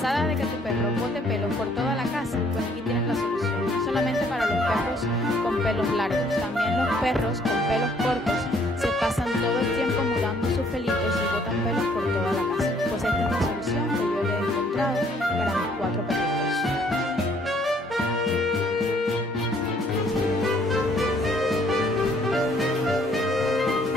cansada de que tu perro bote pelos por toda la casa, pues aquí tienes la solución. Solamente para los perros con pelos largos, también los perros con pelos cortos se pasan todo el tiempo mudando sus pelitos y botan pelos por toda la casa.